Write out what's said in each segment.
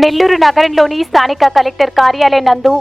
నెల్లూరు నగరంలోని స్థానిక కలెక్టర్ కార్యాలయం నందు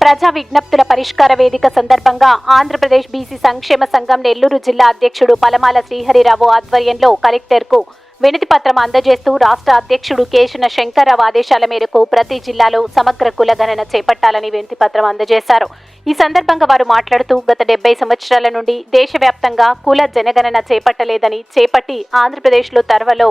ప్రజా విజ్ఞప్తుల పరిష్కార వేదిక సందర్భంగా ఆంధ్రప్రదేశ్ బీసీ సంక్షేమ సంఘం నెల్లూరు జిల్లా అధ్యక్షుడు పలమాల శ్రీహరిరావు ఆధ్వర్యంలో కలెక్టర్కు వినతి పత్రం అందజేస్తూ రాష్ట్ర అధ్యక్షుడు కేశన శంకర్రావు ఆదేశాల మేరకు ప్రతి జిల్లాలో సమగ్ర కులగణన చేపట్టాలని వినతి పత్రం అందజేశారు. ఈ సందర్భంగా వారు మాట్లాడుతూ గత డెబ్బై సంవత్సరాల నుండి దేశవ్యాప్తంగా కుల జనగణన చేపట్టలేదని చేపట్టి ఆంధ్రప్రదేశ్లో త్వరలో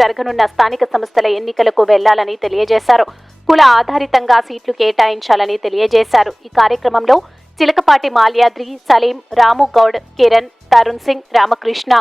జరగనున్న స్థానిక సంస్థల ఎన్నికలకు వెళ్ళాలని తెలియజేశారు. కుల ఆధారితంగా సీట్లు కేటాయించాలని తెలియజేశారు. ఈ కార్యక్రమంలో చిలకపాటి మాల్యాద్రి సలీం రాము గౌడ్ కిరణ్ తరుణ్ సింగ్ రామకృష్ణ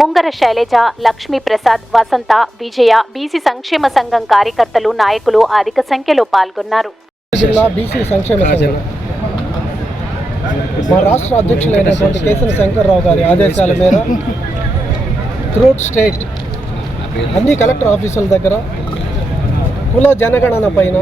ముంగర శైలజ లక్ష్మీ ప్రసాద్ వసంత విజయ బీసీ సంక్షేమ సంఘం కార్యకర్తలు నాయకులు అధిక సంఖ్యలో పాల్గొన్నారు. జిల్లా బీసీ సంక్షేమ సంఘం. మా రాష్ట్ర అధ్యక్షులైనటువంటి కేసన శంకర్రావు గారి ఆదేశాల మేర త్రూట్ స్టేట్ అన్ని కలెక్టర్ ఆఫీసుల దగ్గర కుల జనగణన పైన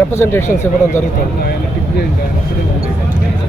రిప్రజెంటేషన్స్ ఇవ్వడం జరుగుతుంది.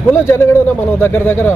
కుల జనగణన మనం దగ్గర దగ్గర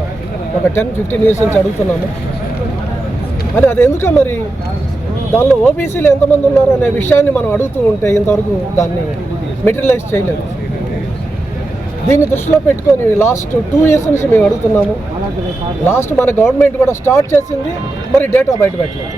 ఒక టెన్ ఫిఫ్టీన్ ఇయర్స్ నుంచి అడుగుతున్నాము. అని అది ఎందుకు మరి? దానిలో ఓబీసీలు ఎంతమంది ఉన్నారు అనే విషయాన్ని మనం అడుగుతూ ఉంటే ఇంతవరకు దాన్ని మెటీరియలైజ్ చేయలేదు. దీన్ని దృష్టిలో పెట్టుకొని లాస్ట్ టూ ఇయర్స్ నుంచి మేము అడుగుతున్నాము. లాస్ట్ మన గవర్నమెంట్ కూడా స్టార్ట్ చేసింది మరి డేటా బయట పెట్టలేదు.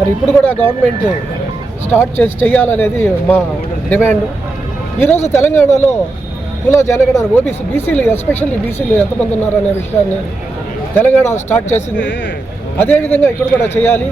మరి ఇప్పుడు కూడా గవర్నమెంట్ స్టార్ట్ చేసి చేయాలనేది మా డిమాండ్. ఈరోజు తెలంగాణలో కుల జనగణన ఓబీసీ బీసీలు ఎస్పెషల్లీ బీసీలు ఎంతమంది ఉన్నారనే విషయాన్ని తెలంగాణ స్టార్ట్ చేసింది. అదేవిధంగా ఇక్కడ కూడా చేయాలి.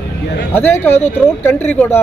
అదే కాదు త్రూఅవుట్ కంట్రీ కూడా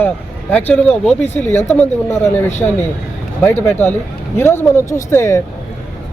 యాక్చువల్గా ఓబీసీలు ఎంతమంది ఉన్నారనే విషయాన్ని బయట పెట్టాలి. ఈరోజు మనం చూస్తే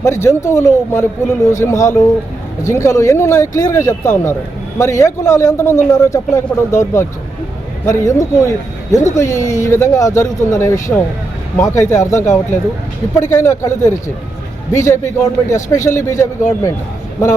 మరి జంతువులు మరి పులులు సింహాలు జింకలు ఎన్ని ఉన్నాయో క్లియర్గా చెప్తా ఉన్నారు. మరి ఏ కులాలు ఎంతమంది ఉన్నారో చెప్పలేకపోవడం దౌర్భాగ్యం. మరి ఎందుకు ఎందుకు ఈ విధంగా జరుగుతుందనే విషయం మాకైతే అర్థం కావట్లేదు. ఇప్పటికైనా కళ్ళు తెరిచి. BJP government especially BJP government మన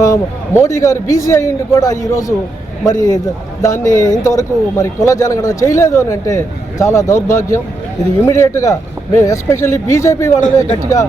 మోడీ గారు బీసీ అయ్యింది కూడా ఈరోజు మరి దాన్ని ఇంతవరకు మరి కుల జనగణన చేయలేదు అని అంటే చాలా దౌర్భాగ్యం. ఇది ఇమీడియట్గా మేము ఎస్పెషల్లీ బీజేపీ వాళ్ళనే గట్టిగా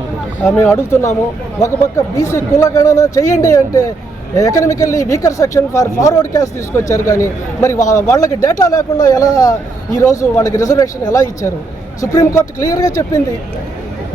మేము అడుగుతున్నాము. ఒక పక్క బీసీ కుల గణన చేయండి అంటే economically weaker section for forward caste తీసుకొచ్చారు కానీ మరి వా- వాళ్ళకి డేటా లేకుండా ఎలా ఈరోజు వాళ్ళకి రిజర్వేషన్ ఎలా ఇచ్చారు? సుప్రీంకోర్టు క్లియర్గా చెప్పింది.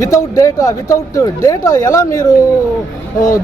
వితౌట్ డేటా వితౌట్ డేటా ఎలా మీరు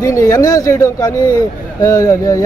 దీన్ని ఎన్హాన్స్ చేయడం కానీ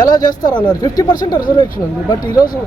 ఎలా చేస్తారన్నారు. ఫిఫ్టీ పర్సెంట్ రిజర్వేషన్ ఉంది. బట్ ఈరోజు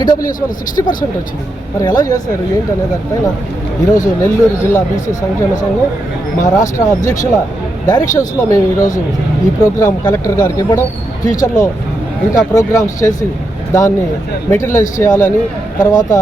ఈడబ్ల్యూఎస్ వాళ్ళు సిక్స్టీ పర్సెంట్ వచ్చింది. మరి ఎలా చేశారు? ఏంటి అనే దానిపైన ఈరోజు నెల్లూరు జిల్లా బీసీ సంక్షేమ సంఘం మా రాష్ట్ర అధ్యక్షుల డైరెక్షన్స్లో మేము ఈరోజు ఈ ప్రోగ్రాం కలెక్టర్ గారికి ఇవ్వడం ఫ్యూచర్లో ఇంకా ప్రోగ్రామ్స్ చేసి దాన్ని మెటీరియలైజ్ చేయాలని తర్వాత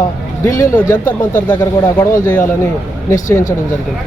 ఢిల్లీలో జంతర్ మంతర్ దగ్గర కూడా గొడవలు చేయాలని నిశ్చయించడం జరిగింది.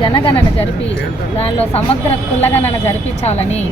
జనగణన జరిపి దానిలో సమగ్ర కులగణన జరిపించాలని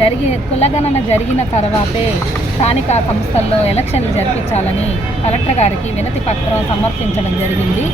జరిగి కులగణన జరిగిన తర్వాతే స్థానిక సంస్థల్లో ఎలక్షన్లు జరిపించాలని కలెక్టర్ గారికి వినతి పత్రం సమర్పించడం జరిగింది.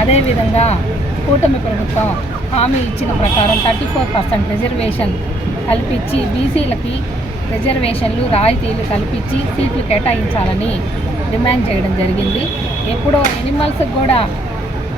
అదేవిధంగా కూటమి ప్రభుత్వం హామీ ఇచ్చిన ప్రకారం థర్టీ ఫోర్ పర్సెంట్ రిజర్వేషన్ కల్పించి బీసీలకి రిజర్వేషన్లు రాయితీలు కల్పించి సీట్లు కేటాయించాలని డిమాండ్ చేయడం జరిగింది. ఎప్పుడో ఎనిమల్స్కి కూడా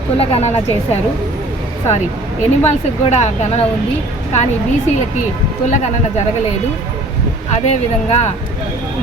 కుల గణన చేశారు. సారీ ఎనిమల్స్కి కూడా గణన ఉంది కానీ బీసీలకి కుల గణన జరగలేదు అదేవిధంగా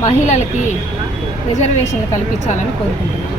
మహిళలకి రిజర్వేషన్లు కల్పించాలని కోరుకుంటున్నాను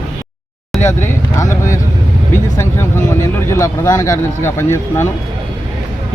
ఆంధ్రప్రదేశ్ బీసీ సంక్షేమ సంఘం నెల్లూరు జిల్లా ప్రధాన కార్యదర్శిగా పనిచేస్తున్నాను.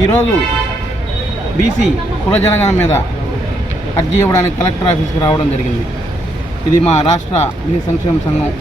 ఈరోజు బీసీ కుల జనగణన మీద అర్జీ ఇవ్వడానికి కలెక్టర్ ఆఫీస్కి రావడం జరిగింది. ఇది మా రాష్ట్ర బీసీ సంక్షేమ సంఘం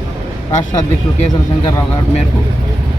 రాష్ట్ర అధ్యక్షుడు కేసర శంకర్రావు గారి మేరకు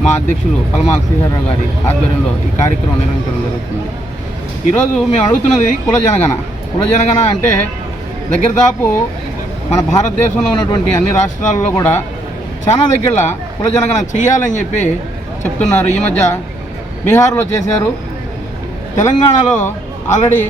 మా అధ్యక్షులు పలమాల శ్రీహరరావు గారి ఆధ్వర్యంలో ఈ కార్యక్రమం నిర్వహించడం జరుగుతుంది. ఈరోజు మేము అడుగుతున్నది కుల జనగణ. కుల జనగణ అంటే దగ్గర దాపు మన భారతదేశంలో ఉన్నటువంటి అన్ని రాష్ట్రాల్లో కూడా చాలా దగ్గర కుల జనగణ చేయాలని చెప్పి చెప్తున్నారు. ఈ మధ్య బీహార్లో చేశారు. తెలంగాణలో ఆల్రెడీ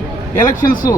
ఎలక్షన్స్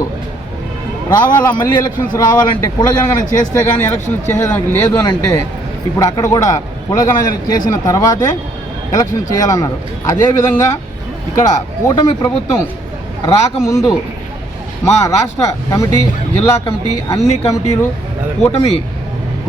రావాలా? మళ్ళీ ఎలక్షన్స్ రావాలంటే కులజనగణన చేస్తే కానీ ఎలక్షన్స్ చేసేదానికి లేదు అని అంటే ఇప్పుడు అక్కడ కూడా కులగణన చేసిన తర్వాతే ఎలక్షన్ చేయాలన్నారు. అదేవిధంగా ఇక్కడ కూటమి ప్రభుత్వం రాకముందు మా రాష్ట్ర కమిటీ జిల్లా కమిటీ అన్ని కమిటీలు కూటమి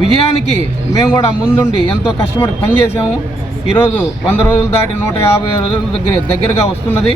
విజయానికి మేము కూడా ముందుండి ఎంతో కష్టపడి పనిచేసాము ఈరోజు వంద రోజులు దాటి నూట యాభై రోజుల దగ్గర దగ్గరగా వస్తున్నది.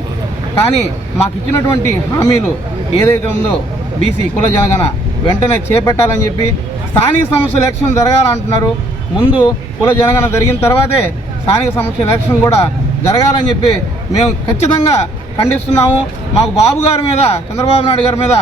కానీ మాకు ఇచ్చినటువంటి హామీలు ఏదైతే ఉందో బీసీ కుల జనగణ వెంటనే చేపట్టాలని చెప్పి స్థానిక సంస్థల ఎలక్షన్ జరగాలంటున్నారు. ముందు కుల జనగణ జరిగిన తర్వాతే స్థానిక సంస్థల ఎలక్షన్ కూడా జరగాలని చెప్పి మేము ఖచ్చితంగా ఖండిస్తున్నాము. మాకు బాబు గారి మీద చంద్రబాబు నాయుడు గారి మీద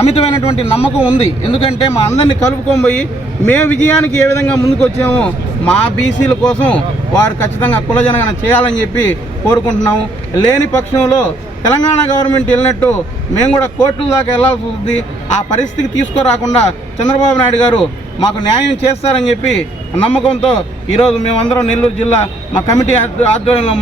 అమితమైనటువంటి నమ్మకం ఉంది. ఎందుకంటే మా అందరినీ కలుపుకొని పోయి మేము విజయానికి ఏ విధంగా ముందుకు వచ్చామో మా బీసీల కోసం వారు ఖచ్చితంగా కుల జనగణన చేయాలని చెప్పి కోరుకుంటున్నాము. లేని పక్షంలో తెలంగాణ గవర్నమెంట్ వెళ్ళినట్టు మేము కూడా కోర్టుల దాకా వెళ్ళాల్సి వస్తుంది. ఆ పరిస్థితికి తీసుకురాకుండా చంద్రబాబు నాయుడు గారు మాకు న్యాయం చేస్తారని చెప్పి నమ్మకంతో ఈరోజు మేమందరం నెల్లూరు జిల్లా మా కమిటీ ఆధ్వర్యంలో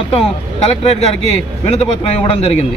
మొత్తం కలెక్టరేట్ గారికి వినతిపత్రం ఇవ్వడం జరిగింది.